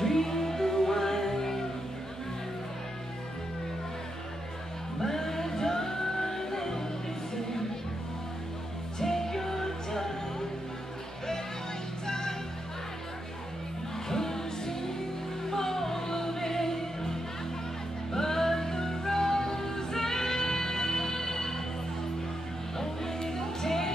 dream.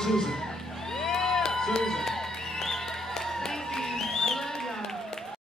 しいです。そう。